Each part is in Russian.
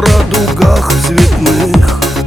радугах цветных.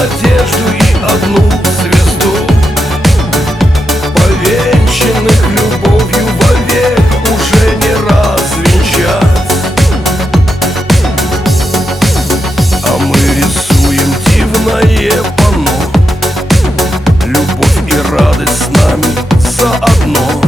надежду и одну звезду. Повенчанных любовью вовек уже не развенчать. А мы рисуем дивное панно. Любовь и радость с нами заодно.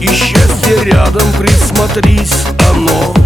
И счастье рядом, присмотрись, оно.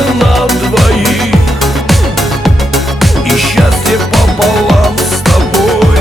цена И счастье пополам с тобой.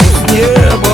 С неба